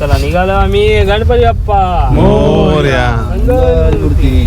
चला निघालो आम्ही. गणपती बाप्पा. मोर्या.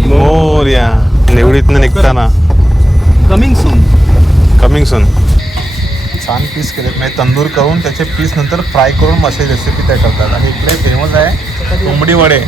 मोर्या. निवडीतनं निघताना. कमिंग सून कमिंग सून छान पीस केलेत. म्हणजे तंदूर करून त्याचे पीस नंतर फ्राय करून मसाले रेसिपी त्या करतात. आणि इकडे फेमस आहे कोंबडी वडे.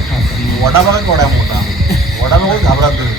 वडा बघा मोठा वडा बघा. घाबरा तुम्ही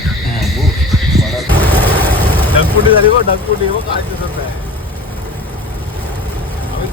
ढगपुटी झाली बघ ढगपुटी बघ काय दिसत आम्ही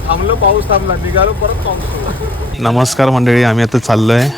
थांबलं पाऊस थांबला निघालो परत पाऊस नमस्कार मंडळी आम्ही आता चाललो आहे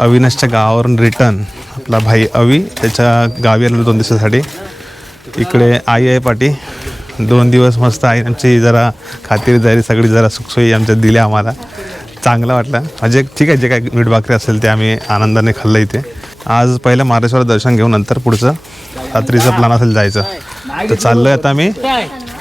अविनाशच्या गावावरून रिटर्न आपला भाई अवी त्याच्या गावी आलेलो दोन दिवसासाठी. इकडे आई आहे पाठी. दोन दिवस मस्त आई आमची जरा खातिरदारी सगळी जरा सुखसोयी आमच्या दिल्या आम्हाला. चांगलं वाटलं. म्हणजे ठीक आहे जे काय मीठ भाकरी असेल ते आम्ही आनंदाने खाल्लं इथे. आज पहिलं महाराष्ट्राला दर्शन घेऊन नंतर पुढचं रात्रीचं प्लॅन असेल जायचं. तर चाललोय आता आम्ही.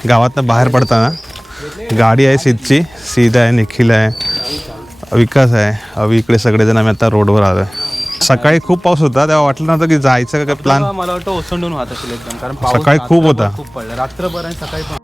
गावातनं बाहेर पडताना. गाडी आहे सीटची. सीट आहे निखिल आहे विकास आहे. अवी इकडे सगळेजण आम्ही आता रोडवर आलो सकाळी खूप पाऊस होता तेव्हा वाटलं नव्हतं की जायचं का प्लॅन मला वाटतं ओसंडून वाहत असेल एकदम कारण सकाळी खूप होता. खूप पडला. रात्रभर आणि सकाळी पण.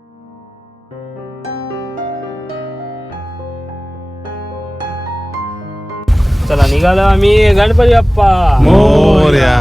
चला निघालो आम्ही गणपती बाप्पा. मोर्या.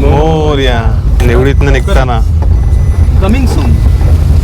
मोर्या. निवडीतनं निघताना. कमिंग सून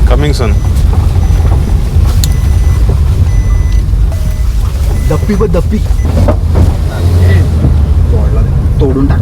कमिंग सून दप्पी ब दप्पी तोडून टाक.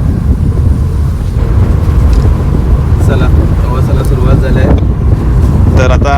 चला प्रवासाला सुरुवात झाली. आहे तर आता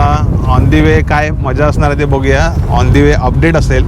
ऑन दी वे काय मजा असणार आहे ते बघूया. ऑन दी वे अपडेट असेल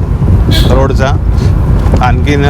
रोडचा. आणखीन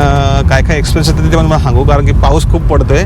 काय काय एक्सपिरियन्स येते ते पण मला सांगू कारण की पाऊस खूप पडतोय.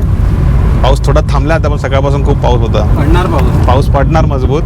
पाऊस थोडा थांबला आता पण सकाळपासून खूप पाऊस होता. पडणार पाऊस. पाऊस पडणार मजबूत.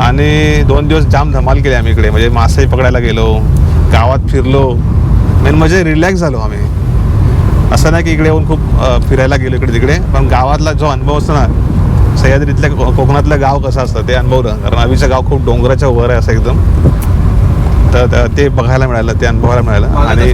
आणि दोन दिवस जाम धमाल केली आम्ही इकडे. म्हणजे मासे पकडायला गेलो गावात फिरलो. मेन म्हणजे रिलॅक्स झालो आम्ही. असं नाही की इकडे येऊन खूप फिरायला गेलो इकडे तिकडे पण गावातला जो अनुभव असतो ना सह्याद्रीतल्या को- कोकणातलं गाव कसं असतं ते अनुभवलं कारण आम्हीचं गाव खूप डोंगराच्या वर आहे असं एकदम. तर त- बघायला मिळालं ते अनुभवायला मिळालं. आणि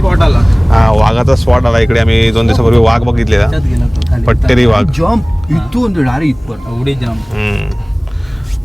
वाघाचा स्पॉट आला. इकडे आम्ही दोन दिवसापूर्वी वाघ बघितलेला. पट्टेरी वाघ. जम्प इथून एवढी जम्प.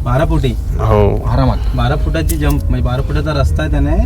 बारा फुटी हो. आरामात बारा फुटाची जम्प म्हणजे बारा फुटाचा रस्ता आहे त्याने.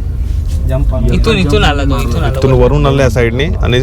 इथून इथून आला तो इथून इथून आला वरून आलं या साईडनी आणि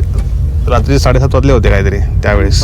रात्री साडेसात वाजले होते काहीतरी त्यावेळेस.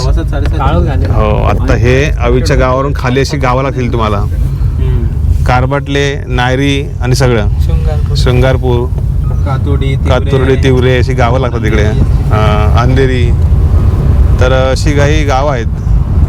हो आता हे अवीच्या गावावरून खाली अशी गावं लागतील तुम्हाला. कारबाटले नायरी आणि सगळं. शृंगारपूर. तिवरे. कातुर्डी तिवरे अशी गावं लागतात तिकडे. हा, अंधेरी. तर अशी काही गावं आहेत.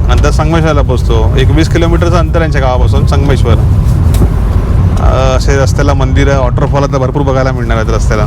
नंतर संगमेश्वरला पोचतो. एक वीस किलोमीटरचं अंतर यांच्या गावापासून संगमेश्वर. असे रस्त्याला मंदिरं वॉटरफॉल आता भरपूर बघायला मिळणार आहेत रस्त्याला.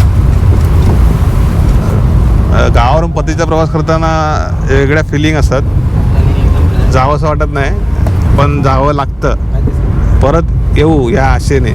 गावावरून पतीचा प्रवास करताना वेगळ्या फिलिंग असतात. आणि एकदम जावं असं वाटत नाही पण जावं लागतं? परत येऊ या आशेने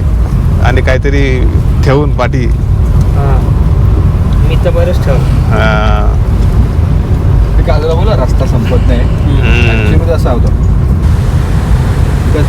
आणि काहीतरी ठेवून पाठी. मी तर बरंच बोला रस्ता संपत नाही. असा होता?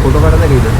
फोटो काढायला गेलं?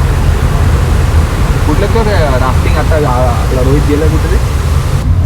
कुठलं तर राफ्टिंग आता आपला रोहित गेला कुठे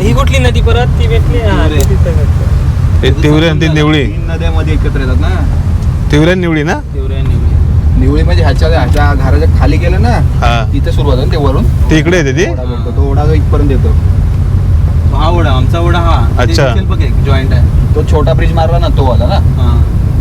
ही कुठली नदी परत? ती भेटली हा, तिवरे. ती तिथं भेटली. ते तिवरे आणि ती निवळी. तीन नद्यामध्ये एकत्र येतात ना. तिवरे आणि निवळी ना? तिवरे आणि निवरे. निवळी म्हणजे ह्याच्या ह्याच्या घराच्या खाली गेलं ना हा. तिथे सुरुवात ना ते वरून. ती इकडे येते ती? ओढा भेटतो तो ओढा जो इथपर्यंत येतो. हा ओढा आमचा ओढा हा. अच्छा. बघ एक जॉईंट आहे. तो छोटा ब्रिज मारला ना तो आला ना. हा.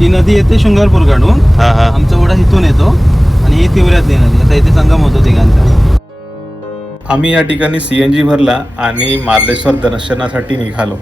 ती नदी येते शृंगारपूर काढून हा हा. आमचा ओढा इथून येतो. आणि ही तिवऱ्यातली नदी. आता इथे संगम होतो तिघांचा. आम्ही या ठिकाणी सी एन जी भरला आणि मार्लेश्वर दर्शनासाठी निघालो.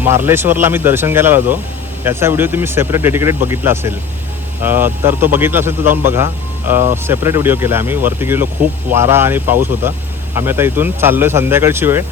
मार्लेश्वरला आम्ही दर्शन घ्यायला जातो याचा व्हिडिओ तुम्ही सेपरेट डेडिकेटेड बघितला असेल. तर तो बघितला असेल तर जाऊन बघा. सेपरेट व्हिडिओ केला आम्ही. वरती गेलो खूप वारा आणि पाऊस होता. आम्ही आता इथून चाललोय संध्याकाळची वेळ.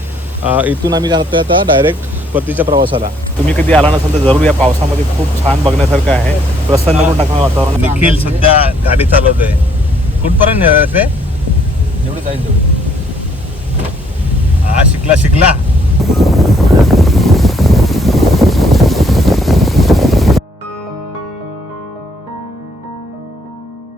इथून आम्ही जातोय आता डायरेक्ट पतीच्या प्रवासाला. तुम्ही कधी आला नसाल तर जरूर या पावसामध्ये खूप छान बघण्यासारखं आहे. प्रसन्न करून टाकणार वातावरण. निखिल सध्या गाडी चालवतोय. कुठपर्यंत ते जेवढी जाईल तेवढी हा शिकला शिकला.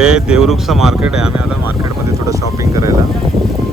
हे देवरुखचं मार्केट आहे. आम्ही आलो मार्केटमध्ये थोडं शॉपिंग करायला.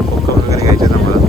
कोकम वगैरे घ्यायचे ना मला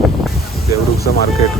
देवरुखचं market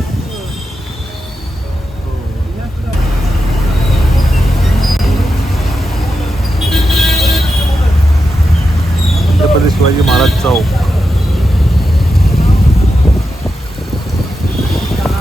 Chhatrapati Shivaji Maharaj Chowk.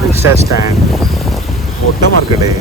Rickshaw stand मोठं मार्केट आहे.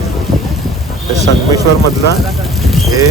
ते संगमेश्वरमधलं हे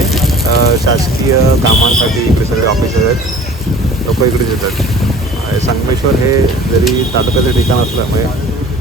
शासकीय कामांसाठी इकडे सगळे ऑफिसर आहेत. लोक इकडेच येतात. संगमेश्वर हे जरी तालुक्याचं ठिकाण असल्यामुळे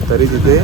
तरी तिथे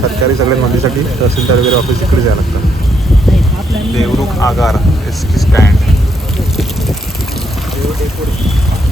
सरकारी सगळ्या नोंदीसाठी तहसीलदार वगैरे ऑफिस इकडे जायला लागतं देवरुख आगार एस टी स्टँड.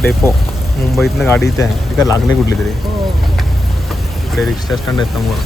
डेपो. मुंबईतनं गाडी इथे आहे. ती काय लागणे कुठली तरी. इकडे रिक्षा स्टँड आहेत समोर.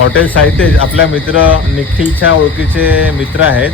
हॉटेल साहितेज आपल्या मित्र निखिलच्या ओळखीचे मित्र आहेत.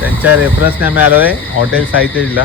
त्यांच्या रेफरन्सने आम्ही आलो आहे हॉटेल साहितेजला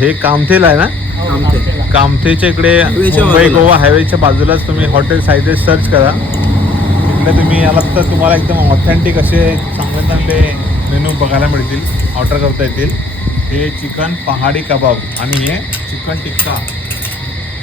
हे कामथेल आहे ना? कामथे. कामथेच्या इकडे मुंबई. गोवा हायवेच्या बाजूलाच तुम्ही हॉटेल साहितेज सर्च करा. तिकडे तुम्ही आलात तर तुम्हाला एकदम ऑथेंटिक असे चांगले चांगले मेनू बघायला मिळतील ऑर्डर करता येतील. हे चिकन पहाडी कबाब आणि हे चिकन टिक्का.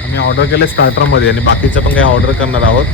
आम्ही ऑर्डर केलं स्टार्टरमध्ये आणि बाकीचं पण काही ऑर्डर करणार आहोत.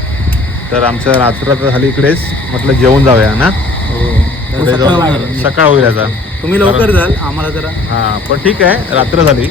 तर आमचं रात्र आता झाली इकडेच. म्हटलं जेवून जाऊया ना. पुढे सकाळ जाऊन होणार. सकाळ होईल आता. तुम्ही लवकर जाल आम्हाला जरा. हां पण ठीक आहे रात्र झाली.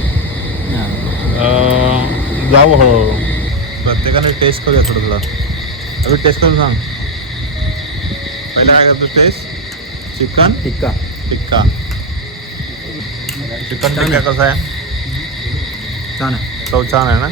अं, जाऊ हळूहळू. प्रत्येकाने टेस्ट करूया थोडं थोडं. अभि टेस्ट करून सांग. पहिला काय करतो taste chicken tikka. Tikka. Chicken tikka कसा आहे? छान आहे. चव छान आहे ना?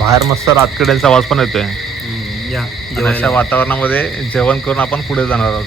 बाहेर मस्त रातकड्यांचा आवाज पण येतोय. हम्म, या आणि जेवायला. अशा वातावरणामध्ये जेवण करून आपण पुढे जाणार आहोत.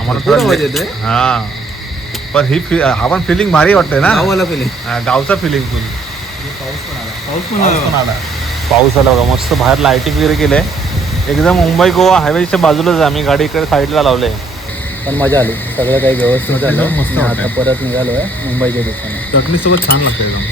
आम्हाला भरपूर आवाज थोडं येतोय. हा. पण ही फि हा पण फिलिंग भारी वाटतंय ना. हा, गावचा फिलिंग फुल पाऊस पाऊस पण आला. पाऊस आला बघा मस्त बाहेर लाईटिंग वगैरे केलंय. एकदम मुंबई गोवा हायवेच्या बाजूलाच आम्ही. गाडी इकडे साईडला लावले पण मजा आली. सगळं काही व्यवस्थित झालं. एकदम मस्त आणि आता वाटतंय. परत निघालोय मुंबईच्या दिवसाने चटणी सोबत छान लागतं एकदम.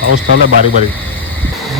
पाऊस चालला बारीक बारीक.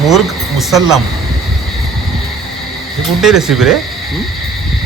मुर्ग मुसल्लम. ही कोणती रेसिपी रे?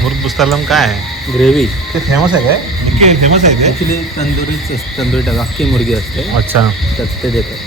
मुर्ग मुसल्लम काय आहे? ग्रेव्ही. ते फेमस आहे काय? निके फेमस आहे ते? ॲक्च्युली तंदुरीच तंदुरी टाका अख्खी मुर्गी असते. अच्छा. त्यात ते देतात.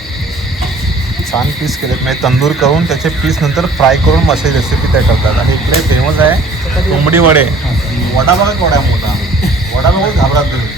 छान पीस केलेत. म्हणजे तंदूर करून त्याचे पीस नंतर फ्राय करून मसाले रेसिपी त्या करतात. आणि इकडे फेमस आहे कोंबडी वडे. वडा बघा केवढा मोठा. वडा बघा घाबरात तुम्ही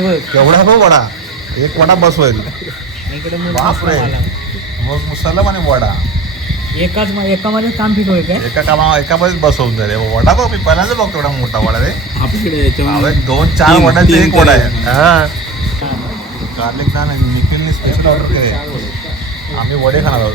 बघ. केवढा बघ वडा. एक वडा बस होईल. इकडे बापरे. आला. मग मुसलम आणि वडा. एकाच एकामध्ये काम फिट होईल काय? एका कामा एकामध्येच बस होऊन जाईल वडा बघ मी पहिल्यांदा बघतो एवढा मोठा वडा रे. आपल्याकडे याच्यामध्ये एक दोन चार तीन- वड्याचे तीन एक वडा आहे. हा. गार्लिक नान आहे निखिलने स्पेशल ऑर्डर केले. आम्ही वडे खाणार आहोत.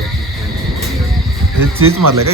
हे चीज मारलं का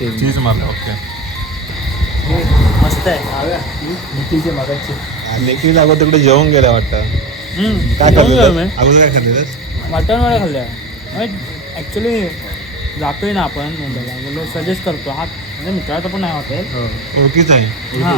ते- चीज मारलं ओके मस्त आहे. निखिलचे मगाचे निखिल अगोदर तिकडे जेवून गेला वाटतं. काय खाल्लं अगोदर काय खाल्लेलं मटण वडे खाल्ले. ॲक्च्युली जातोय ना आपण मुंबईला. सजेस्ट करतो. हा म्हणजे मित्राचं पण नाही हॉटेल. ओळखीच आहे. हां.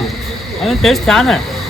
आणि टेस्ट छान आहे.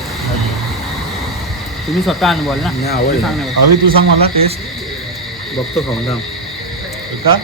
तुम्ही स्वतः अनुभवाल ना? ना. अभि तू सांग मला टेस्ट बघतो खाऊन थांब. का?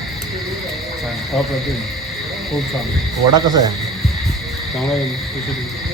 खूप छान. वडा कसा आहे?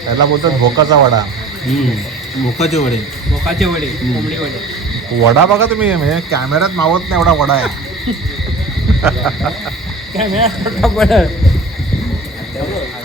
त्याला बोलतात भोकाचा वडा. हम्म. भोकाचे वडे. बोकाचे वडे कोंबडी वडे. वडा बघा तुम्ही म्हणजे कॅमेऱ्यात मावत नाही एवढा वडा आहे.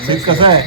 चीज कसं आहे?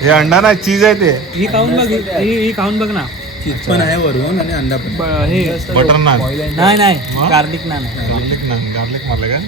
हे अंडा नाही चीज आहे ते. ही खाऊन बघ ही ही खाऊन बघ ना. चीज पण आहे वरून आणि अंडा पण ब- हे बटर नान. नाही नाही? गार्लिक नान आहे. गार्लिक नान गार्लिक मारलं का?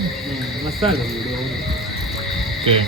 मस्त आलं ओके.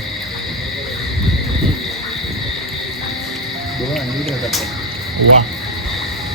वा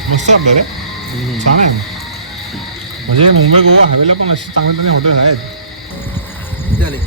मस्त आपलं रे छान आहे. म्हणजे मुंबई गोवा हायवेला पण अशी चांगले चांगले हॉटेल आहेत. झाले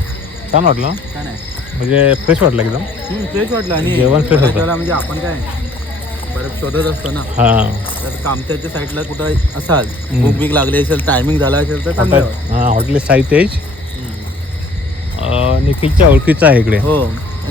छान वाटलं छान आहे. म्हणजे फ्रेश वाटलं एकदम. फ्रेश वाटलं आणि जेवण fresh होतं. म्हणजे आपण काय बरं शोधत असतो ना. हां. तर कामत्याच्या साईडला कुठं असाल भूक बीक लागली असेल टायमिंग झाला असेल तर हां हॉटेल साई तेज. अं, निखिलच्या ओळखीचा आहे इकडे. हो.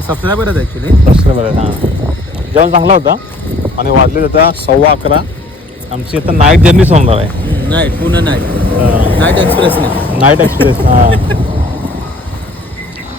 सबस्क्रायबरच ॲक्च्युली सबस्क्रायबर आहे हां. जेवण चांगला होता. आणि वाजले आता सव्वा अकरा. आमची आता नाईट जर्नीच होणार आहे. नाईट पुणे नाईट नाईट एक्सप्रेसने नाईट एक्सप्रेस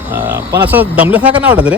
हां. पण असं दमल्यासारखं नाही वाटत रे?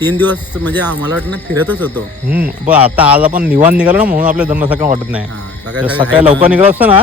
तीन दिवस म्हणजे आम्हाला वाटतं ना फिरतच होतो. हम्म, पण आता आज आपण निवांत निघालो ना म्हणून आपल्या दमल्यासारखं वाटत नाही. हां, जर सकाळी सकाळी लवकर निघालो असतो ना.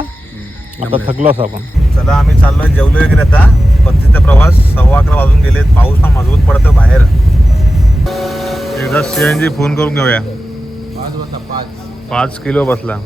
आता थकलो असतो आपण. चला आम्ही चाललोय जेवलो वगैरे आता. परतीचा प्रवास सव्वा अकरा वाजून गेले पाऊस हा मजबूत पडतो बाहेर. एकदा सीएनजी फोन करून घेऊया. पाच वाजता पाच. पाच किलो बसला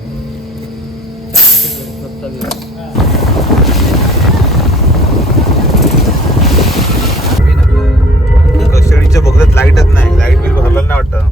कशेडीच्या बघत लाईटच नाही लाइट बिल भरलेलं नाही वाटतं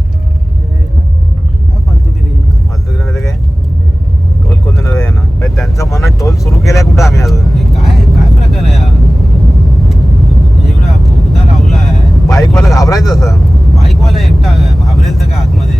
फालतू घेणार काय टोल कोण देणार आहे ना भाई त्यांच्या मनात टोल सुरू केलाय कुठं आम्ही अजून हे काय काय प्रकार आहे हा? एवढा बोगदा लावला आहे बाईकवाला घाबरायचं असं बाईकवाला एकटा घाबरेल तर काय आतमध्ये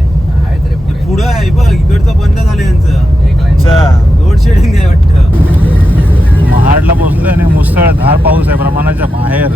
हे पुढं आहे बघ इकडचं बंद झालं यांचं अच्छा लोड शेडिंग आहे वाटतं महाडला पोहोचलोय आणि मुसळधार पाऊस आहे प्रमाणाच्या बाहेर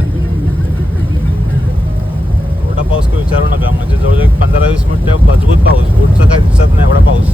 एवढा पाऊस काही विचारू नका म्हणजे जवळजवळ एक पंधरा वीस मिनिटं मजबूत पाऊस पुढचं काही दिसत नाही एवढा पाऊस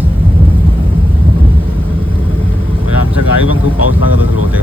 म्हणजे आमच्या गावी पण खूप पाऊस लागत असेल होते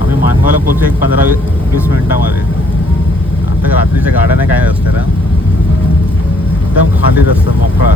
आम्ही मानगावला पोहोचू एक पंधरा वीस मिनिटामध्ये. आता रात्रीच्या गाड्या नाही काय रस्त्याला एकदम खाली रस्ता मोकळा.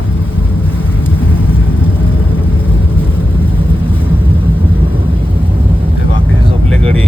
ते बाकीचे झोपले गडी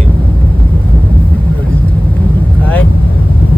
काय?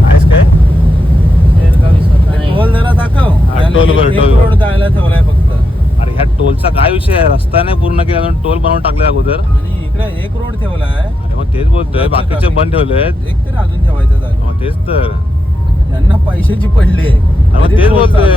आहेस काय? टोल जरा दाखव. त्याने टोल जायला ठेवलाय फक्त. अरे ह्या टोलचा काय विषय आहे? रस्ता नाही पूर्ण केला म्हणून टोल बनवून टाकले अगोदर. इकडे एक रोड ठेवलाय. अरे मग तेच बोलतोय बाकीचे बंद ठेवले एक तर अजून ठेवायचं जागा मग तेच तर. यांना पैशाची पडले. मग तेच बोलतोय.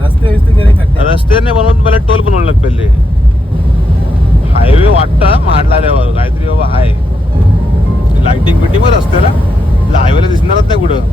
रस्ते विस्ते गेले खड्डे रस्ते नाही बनवून मला टोल बनवून लाग पहिले. हायवे वाटतं महाडला आल्यावर काहीतरी बाबा आहे. लाइटिंग बिटिंग वर रस्त्याला हायवेला दिसणारच नाही कुठं.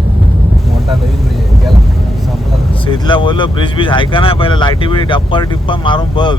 मोठा नवीन ब्रिज गेला. संपला. शेतला बोललो ब्रिज बीज आहे का नाही? पहिला लाईटी बिटी डप्पर टिप्पा मारून बघ.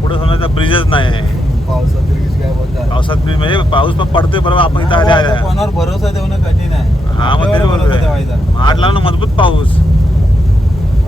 पुढे समजायचा ब्रिजच नाही. पावसात ब्रिज पावसात ब्रिज म्हणजे पाऊस पण पडतोय बरोबर आपण इथं आले आल्या कोणावर भरोसा ठेवणं कठीण आहे. हा मग भरोसा बोलतोय ठेवायचा महाडला ना मजबूत पाऊस.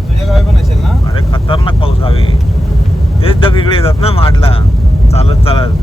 तुझ्या गावी पण असेल ना? अरे खतरनाक पाऊस हवी तेच ढग इकडे येतात ना महाडला चालत चालत.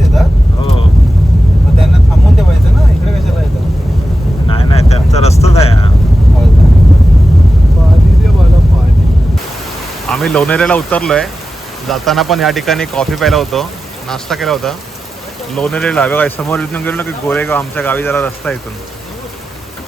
येतात? हो. मग त्यांना थांबून ठेवायचं ना? इकडे कशाला येतं नाही नाही त्यांचा रस्ताच आहे हा. आम्ही लोणेरेला उतरलोय. जाताना पण या ठिकाणी कॉफी प्यायला होतो. नाश्ता केला होता. लोणेरेला काय? समोर इथून गेलो ना की गोरेगाव आमच्या गावी जरा रस्ता आहे इथून.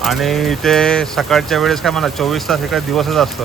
आणि इथे सकाळच्या वेळेस काय म्हणा चोवीस तास इकडे दिवसच असतो.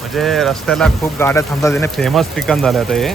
म्हणजे रस्त्याला खूप गाड्या थांबतात. येणे फेमस ठिकाण झालं आता हे.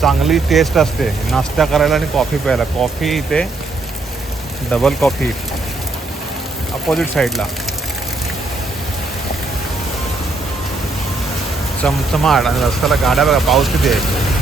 चांगली टेस्ट असते. नाश्ता करायला आणि कॉफी प्यायला. कॉफी इथे डबल कॉफी अपोजिट साईडला चमचमाट. आणि रस्त्याला गाड्या बघा पाऊस किती आहे.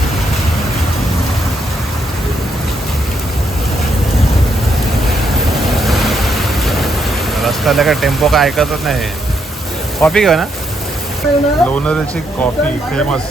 काय टेम्पो काय ऐकतच नाही कॉफी घ्या ना. लोणरेची कॉफी फेमस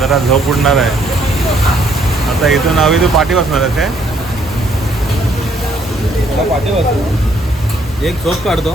जरा झोप उडणार आहे. आता इथून हवी तू पाठी बसणार आहे काय? पाठी बसतो एक झोप काढतो.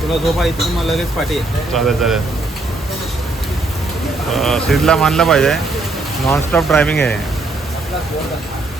तुला झोप आहे तर मग लगेच पाठी आहे. चालेल चालेल. सिद्धला मानलं पाहिजे. नॉनस्टॉप ड्रायव्हिंग आहे.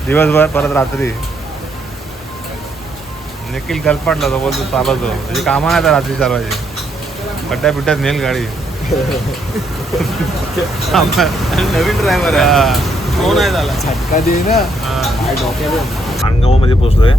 दिवसभर परत रात्री. निखिल गलपाटला तो बोलतो चालवतो म्हणजे कामा नाही आता रात्री चालवायची खड्ड्या पिट्ट्यात नेल गाडी. नवीन ड्रायव्हर आहे. झाला. झटका दे ना माणगावमध्ये पोचलोय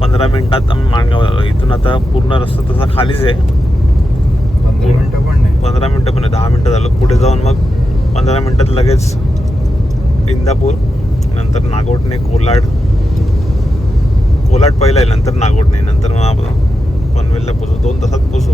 पंधरा मिनिटात आम्ही माणगाव इथून आता पूर्ण रस्ता तसा खालीच आहे. पंधरा मिनिटं पण नाही. पंधरा मिनटं पण नाही दहा मिनटं झालं. पुढे जाऊन मग पंधरा मिनटात लगेच इंदापूर नंतर नागोटणे कोलाड. कोलाड पहिलं आहे नंतर नागोटणे नंतर मग आपण पनवेलला पोचू दोन तासात पोचू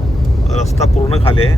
रस्ता पूर्ण खाली आहे.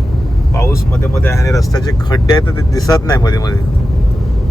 पाऊसमध्ये मध्ये आहे आणि रस्त्याचे खड्डे आहेत तर ते दिसत नाही मध्ये मध्ये.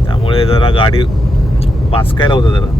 त्यामुळे जरा गाडी वाचकायला होतं जरा.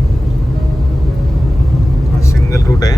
हा सिंगल रूट आहे.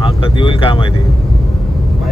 हा कधी होईल काय माहिती.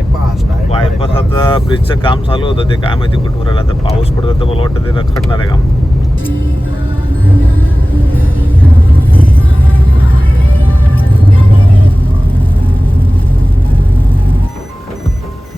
बायपास बायपास आता ब्रिजचं काम चालू होतं ते काय माहिती कुठून राहिलं आता पाऊस पडतो तर मला वाटतं ते रखडणार आहे काम.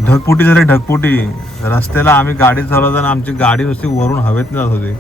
ढगपुटी झाली ढगपुटी रस्त्याला आम्ही गाडी चालवताना आमची गाडी नुसती वरून हवेत जात होती.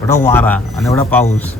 एवढा वारा आणि एवढा पाऊस.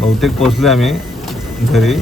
बहुतेक पोचले आम्ही घरी.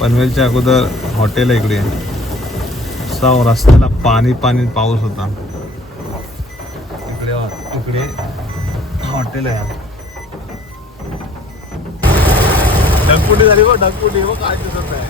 पनवेलच्या अगोदर हॉटेल आहे इकडे. साव रस्त्याला पाणी पाणी पाऊस होता. इकडे इकडे हॉटेल आहे. ढगपुटी झाली बघ ढगपुटी बघ काय दिसत नाही.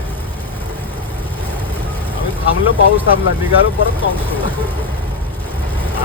आम्ही थांबलो पाऊस थांबला. निघालो परत पाऊस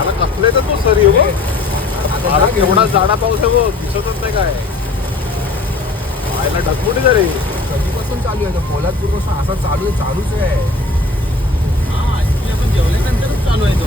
आला कसले तर तो सरी हो एवढा जाडा पाऊस आहे बघ. दिसतच नाही काय. पाहायला ढगपुटी झाली. कधीपासून चालू आहे? पोलादपूरपासून असा चालू आहे चालूच आहे.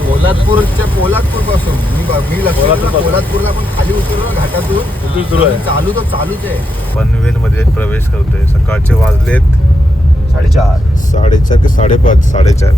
पोलादपूरच्या पोलादपूरपासून मी मी लक्ष केलं, पोलादपूरपासून. पोलादपूरला पण खाली उतरलो घाटातून आहे. चालू तो चालूच आहे. पनवेलमध्ये प्रवेश करतोय. सकाळचे वाजलेत साडेचार. साडेचार की साडेपाच साडेचार.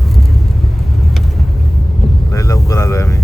लय लवकर आलोय आम्ही.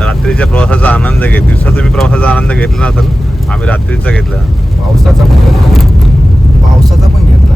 रात्रीच्या प्रवासाचा आनंद घेत दिवसाचा मी प्रवासाचा आनंद घेतला नसेल आम्ही रात्रीचा घेतला. पावसाचा पण घेतला. पावसाचा पण घेतला.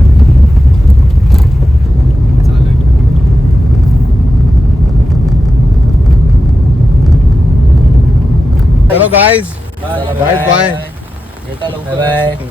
चलो guys guys bye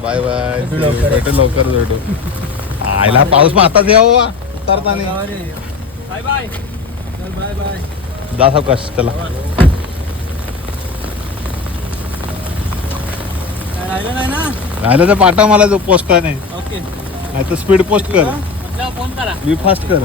bye bye भेटू लवकर. भेटू आयला पाऊस मग आताच यावं उतरताना. बाय बाय बाय बाय सावकाश चला. राहिलं नाही ना? राहिलं तर पाठव मला जो पोस्ट नाही ओके. नाही तर स्पीड पोस्ट कर. फोन करा. मी फास्ट कर.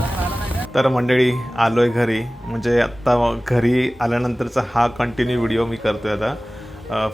तर मंडळी आलोय घरी. म्हणजे आत्ता घरी आल्यानंतरचा हा कंटिन्यू व्हिडिओ मी करतोय आता.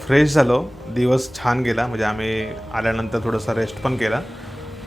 फ्रेश झालो. दिवस छान गेला. म्हणजे आम्ही आल्यानंतर थोडासा रेस्ट पण केला.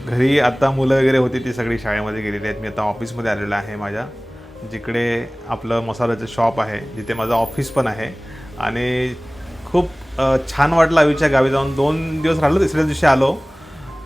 घरी आता मुलं वगैरे होती ती सगळी शाळेमध्ये गेलेली आहेत. मी आता ऑफिसमध्ये आलेलो आहे माझ्या. जिकडे आपलं मसाल्याचं शॉप आहे जिथे माझं ऑफिस पण आहे. आणि खूप छान वाटलं आवीच्या गावी जाऊन. दोन दिवस राहिलो तिसऱ्या दिवशी आलो.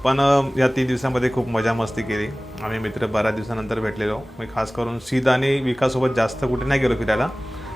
पण या तीन दिवसामध्ये खूप मजा मस्ती केली. आम्ही मित्र बऱ्याच दिवसानंतर भेटलेलो. मी खास करून सीद आणि विकासोबत जास्त कुठे नाही गेलो फिरायला.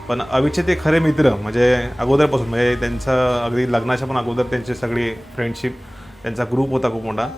पण अविचे ते खरे मित्र म्हणजे अगोदरपासून म्हणजे त्यांचं अगदी लग्नाच्या पण अगोदर त्यांची सगळी फ्रेंडशिप त्यांचा ग्रुप होता खूप मोठा.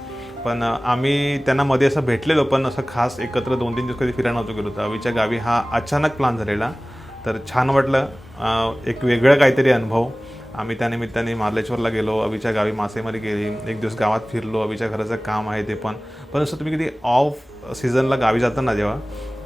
पण आम्ही त्यांना मध्ये असं भेटलेलो पण असं खास एकत्र दोन तीन दिवस कधी फिरायला नव्हतो गेलो. तर अविच्या गावी हा अचानक प्लॅन झालेला. तर छान वाटलं. एक वेगळं काहीतरी अनुभव. आम्ही त्यानिमित्ताने मार्लेश्वरला गेलो अभिच्या गावी मासेमारी केली एक दिवस गावात फिरलो अभिच्या घराचं काम आहे ते पण. पण असं तुम्ही किती ऑफ सीझनला गावी जाता ना जेव्हा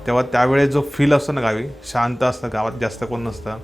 तेव्हा त्यावेळेस जो फील असतो ना गावी शांत असतं गावात जास्त कोण नसतं.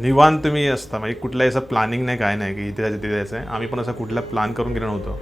निवांत तुम्ही असता म्हणजे कुठलाही असं प्लॅनिंग नाही काय नाही की इथे जायचं तिथे जायचं. आहे आम्ही पण असं कुठला प्लॅन करून गेलो नव्हतो.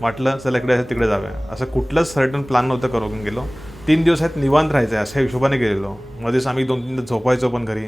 वाटलं चला इकडे असं तिकडे जाऊया. असं कुठलंच सर्टन प्लॅन नव्हतं करून गेलो. तीन दिवस आहेत निवांत राहायचं आहे अशा हिशोबाने गेलेलो. मध्येच आम्ही दोन तीन तास झोपायचो पण घरी.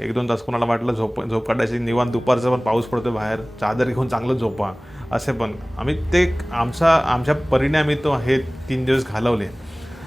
एक दोन तास कोणाला वाटलं झोप झोप काढायची निवांत दुपारचं पण पाऊस पडतो बाहेर चादर घेऊन चांगलं झोपा असे पण. आम्ही ते आमचा आमच्या परीने आम्ही तो हे तीन दिवस घालवले.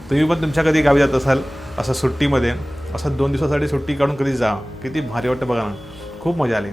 तुम्ही पण तुमच्या कधी गावी जात असाल असं सुट्टीमध्ये असं दोन दिवसासाठी सुट्टी काढून कधी जा किती भारी वाटतं बघा ना. खूप मजा आली.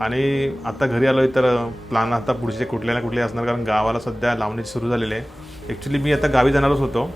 आणि आता घरी आलो आहे तर प्लॅन आता पुढचे कुठल्या ना कुठले असणार कारण गावाला सध्या लावण्याची सुरू झालेली आहे. ॲक्च्युली मी आता गावी जाणारच होतो.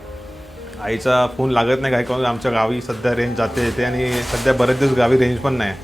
आईचा फोन लागत नाही काय कारण आमच्या गावी सध्या रेंज जाते येते आणि सध्या बरेच दिवस गावी रेंज पण नाही.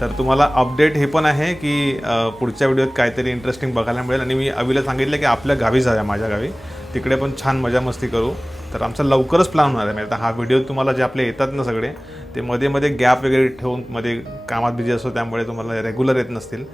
तर तुम्हाला अपडेट हे पण आहे की पुढच्या व्हिडिओत काहीतरी इंटरेस्टिंग बघायला मिळेल. आणि मी अवीला सांगितलं की आपल्या गावी जाऊया माझ्या गावी. तिकडे पण छान मजा मस्ती करू. तर आमचा लवकरच प्लॅन होणार आहे. म्हणजे आता हा व्हिडिओ तुम्हाला जे आपले येतात ना सगळे ते मध्ये मध्ये गॅप वगैरे ठेवून मध्ये कामात बिझी असतो त्यामुळे तुम्हाला रेग्युलर येत नसतील.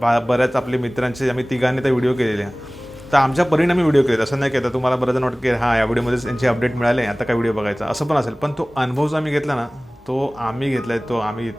बा बऱ्याच आपले मित्रांचे आम्ही तिघांनी तर व्हिडिओ केलेले. आहे तर आमच्या परिणामी व्हिडिओ केले असं नाही की आता तुम्हाला बरं जण वाटतं की हां या व्हिडिओमध्येच त्यांचे अपडेट मिळाले आता काय व्हिडिओ बघायचा? असं पण असेल. पण तो अनुभव जो आम्ही घेतला ना तो आम्ही घेतला आहे तो आम्ही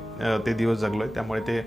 ते दिवस जगलो आहे त्यामुळे ते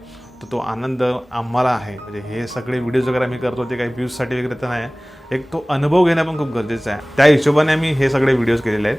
तो तो आनंद आम्हाला आहे. म्हणजे हे सगळे व्हिडिओज वगैरे आम्ही करतो ते काही व्ह्यूजसाठी वगैरे तर नाही. एक तो अनुभव घेणं पण खूप गरजेचं आहे. त्या हिशोबाने आम्ही हे सगळे व्हिडिओज केलेले आहेत.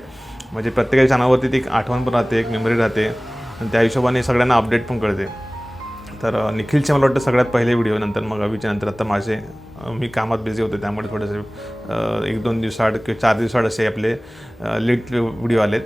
म्हणजे प्रत्येकाच्या चॅनलवरती ती एक आठवण पण राहते एक मेमरी राहते. आणि त्या हिशोबाने सगळ्यांना अपडेट पण कळते. तर निखिलचे मला वाटतं सगळ्यात पहिले व्हिडिओ नंतर मग अवीच्या नंतर आता माझे मी कामात बिझी होते त्यामुळे थोडेसे एक दोन दिवसाआड किंवा चार दिवसाआड असे आपले लेट व्हिडिओ आलेत.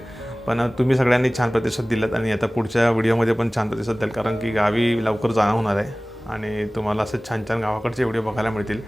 पण तुम्ही सगळ्यांनी छान प्रतिसाद दिलात आणि आता पुढच्या व्हिडिओमध्ये पण छान प्रतिसाद द्याल. कारण की गावी लवकर जाणं होणार आहे आणि तुम्हाला असं छान छान गावाकडचे व्हिडिओ बघायला मिळतील.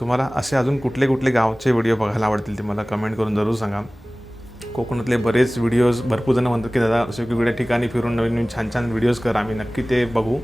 तुम्हाला असे अजून कुठले कुठले गावचे व्हिडिओ बघायला आवडतील ते मला कमेंट करून जरूर सांगा. कोकणातले बरेच व्हिडिओज भरपूर जण म्हणतात की दादा असे वेगवेगळ्या ठिकाणी फिरून नवीन नवीन छान छान व्हिडिओज कर. आम्ही नक्की ते बघू.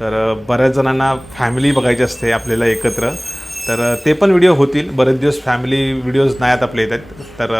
तर बऱ्याच जणांना फॅमिली बघायची असते आपल्याला एकत्र. तर ते पण व्हिडिओ होतील. बरेच दिवस फॅमिली व्हिडिओज नाही आहेत आपले येतात तर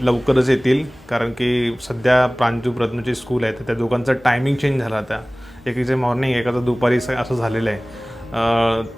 लवकरच येतील. कारण की सध्या प्रांजू प्रज्ञूची स्कूल आहे. तर त्या दोघांचा टायमिंग चेंज झाला आता. एकीचे मॉर्निंग एकाचं दुपारी असं असं झालेलं आहे.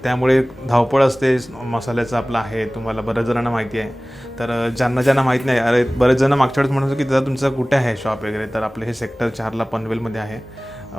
त्यामुळे धावपळ असते. मसाल्याचं आपलं आहे. तुम्हाला बऱ्याच जणांना माहिती आहे. तर ज्यांना ज्यांना माहीत नाही अरे बरेच जण मागच्या वेळेस म्हणत होतो की दादा तुमचं कुठे आहे शॉप वगैरे? तर आपलं हे सेक्टर चारला पनवेलमध्ये आहे.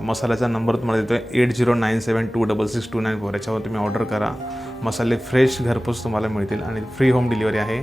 मसाल्याचा नंबर तुम्हाला देतो आहे eight zero nine seven two double six two nine four याच्यावर तुम्ही ऑर्डर करा. मसाले फ्रेश घरपोच तुम्हाला मिळतील आणि फ्री होम डिलिव्हरी आहे.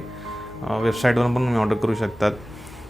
वेबसाईटवरून पण तुम्ही ऑर्डर करू शकतात.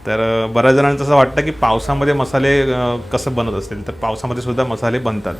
तर बऱ्याच जणांचं असं वाटतं की पावसामध्ये मसाले कसं बनत असतील? तर पावसामध्ये सुद्धा मसाले बनतात.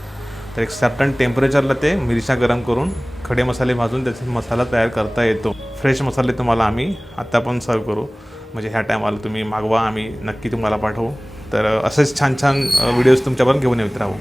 तर एक सर्टन टेम्परेचरला ते मिरच्या गरम करून खडे मसाले भाजून त्याचा मसाला तयार करता येतो. फ्रेश मसाले तुम्हाला आम्ही आत्ता पण सर्व करू. म्हणजे ह्या टायमाला तुम्ही मागवा आम्ही नक्की तुम्हाला पाठवू. तर असेच छान छान व्हिडिओज तुमच्यापर्यंत घेऊन येत राहू.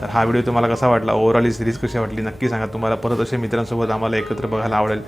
तर हा व्हिडिओ तुम्हाला कसा वाटला? ओव्हरऑल ही सिरीज कशी वाटली? नक्की सांगा. तुम्हाला परत असे मित्रांसोबत आम्हाला एकत्र बघायला आवडेल.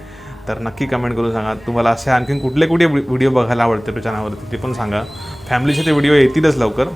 तर नक्की कमेंट करून सांगा. तुम्हाला असे आणखीन कुठले कुठे व्हिडिओ बघायला आवडते त्या चॅनलवरती ते पण सांगा. फॅमिलीचे ते व्हिडिओ येतीलच लवकर.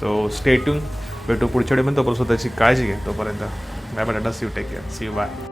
सो स्टे ट्यून भेटू पुढच्या वेळी पण तोपर्यंत स्वतःची काळजी घ्या. तोपर्यंत. Bye bye tata see you take care see you bye